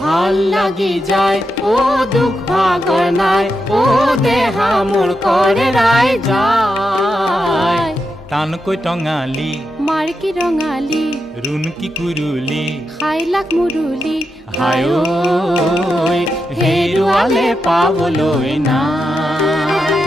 ভালো লাগি যায় ও দুখ ভাগৰ নাই ও দেহা মোৰ কৰে ৰাই যায়। টানকৈ টঙালি মাৰ্কি ৰঙালি ৰুণকি কুৰুলি হাই লাখ মুৰুলি হায় ঐ, হেৰুৱালে পাবলৈ নাই।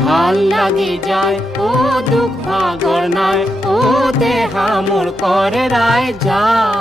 ভালো লাগি যায় ও দুখ ভাগৰ নাই ও দেহা মোৰ কৰে ৰাই যায়।